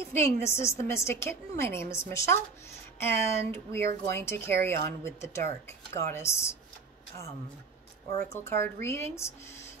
evening. This is the Mystic Kitten. My name is Mechelle, and we are going to carry on with the Dark Goddess um, Oracle card readings.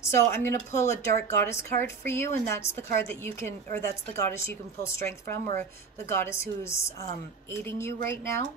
So I'm going to pull a Dark Goddess card for you, and that's the card that you can, or that's the goddess you can pull strength from, or the goddess who's um, aiding you right now.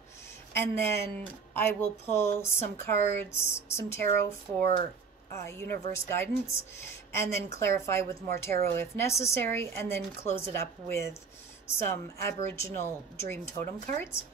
And then I will pull some cards, some tarot for uh, universe guidance, and then clarify with more tarot if necessary, and then close it up with some Aboriginal Dream Totem cards.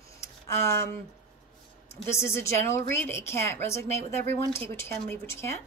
Um, this is a general read. It can't resonate with everyone. Take what you can, leave what you can't.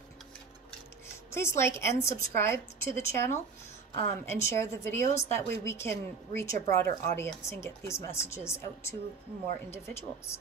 Please like and subscribe to the channel um, and share the videos. That way we can reach a broader audience and get these messages out to more individuals.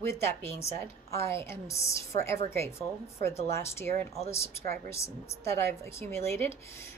With that being said, I am forever grateful for the last year and all the subscribers that I've accumulated,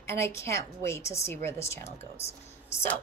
and I can't wait to see where this channel goes. So,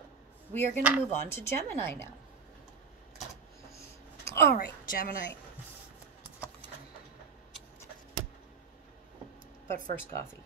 we are going to move on to Gemini now. All right, Gemini. But first, coffee.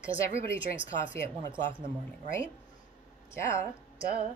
Because everybody drinks coffee at 1 o'clock in the morning, right? Yeah, duh.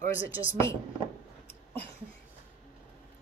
Or is it just me?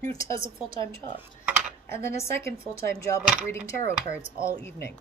Who does a full time job? And then a second full time job of reading tarot cards all evening.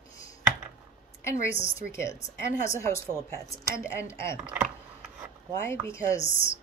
And raises three kids. And has a house full of pets. And, and, and. Why? Because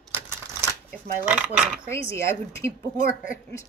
if my life wasn't crazy, I would be bored.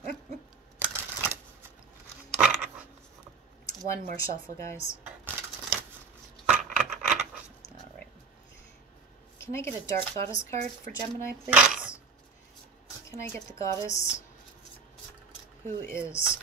One more shuffle, guys. Alright. Can I get a Dark Goddess card for Gemini, please? Can I get the Goddess who is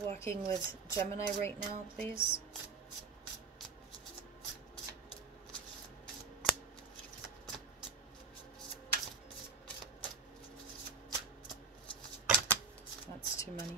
walking with Gemini right now, please? That's too many.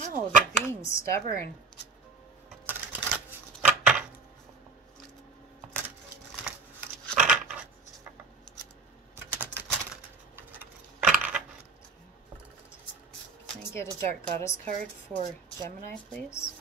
Wow, they're being stubborn. Get a Dark Goddess card for Gemini, please?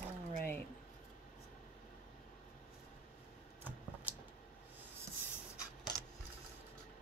All right.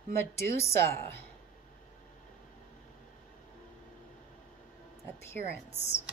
Medusa. Appearance.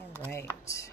All right.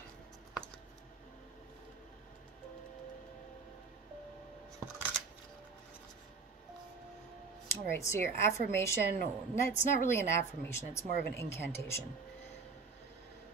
All right, so your affirmation, it's not really an affirmation, it's more of an incantation.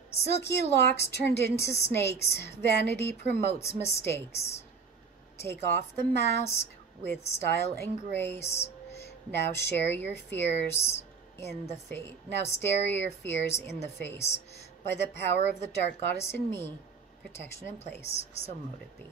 Silky locks turned into snakes, vanity promotes mistakes. Take off the mask with style and grace. Now share your fears in the face. Now stare your fears in the face. By the power of the dark goddess in me, protection in place, so mote it be.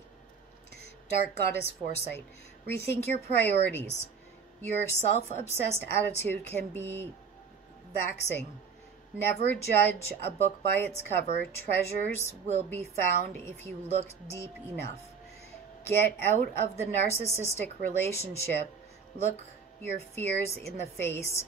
Dark goddess foresight. Rethink your priorities. Your self obsessed attitude can be vaxing Never judge a book by its cover. Treasures will be found if you look deep enough. Get out of the narcissistic relationship. Look your fears in the face.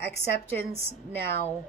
Acceptance now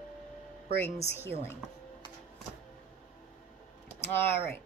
brings healing. All right.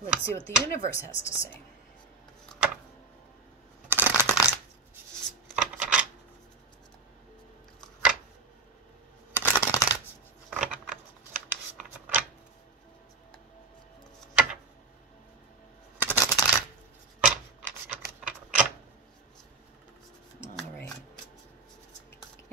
Let's see what the universe has to say.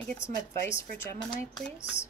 Get some advice for Gemini, please?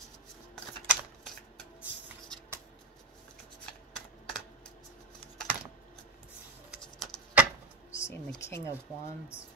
Seeing the King of Wands.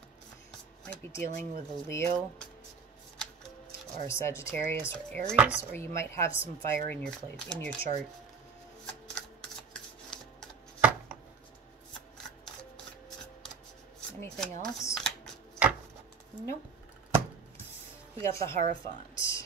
Might be dealing with a Leo or Sagittarius or Aries, or you might have some fire in your plate in your chart. Anything else? Nope. We got the Hierophant.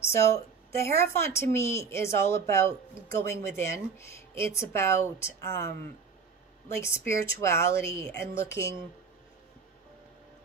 So the Hierophant to me is all about going within. It's about um, like spirituality and looking,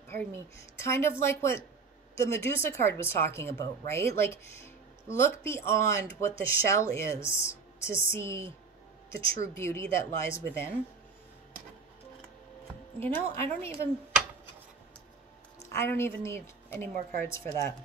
pardon me, kind of like what the Medusa card was talking about, right? Like look beyond what the shell is to see the true beauty that lies within. You know, I don't even I don't even need any more cards for that.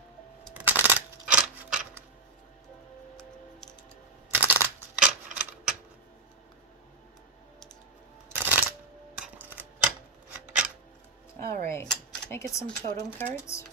All right, can I get some totem cards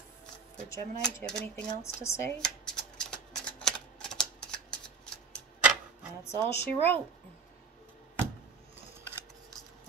for Gemini? Do you have anything else to say? That's all she wrote.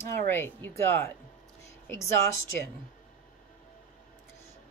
All right, you got exhaustion.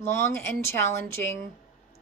Long and challenging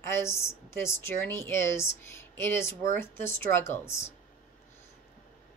as this journey is, it is worth the struggles.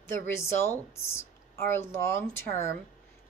The results are long term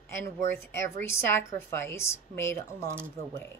and worth every sacrifice made along the way.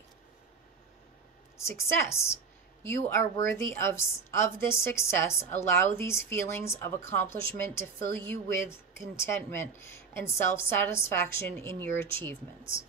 Success. You are worthy of, of this success. Allow these feelings of accomplishment to fill you with contentment and self satisfaction in your achievements.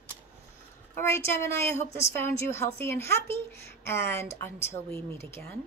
All right, Gemini, I hope this found you healthy and happy. And until we meet again,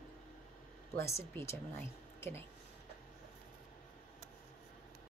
blessed be Gemini. Good night.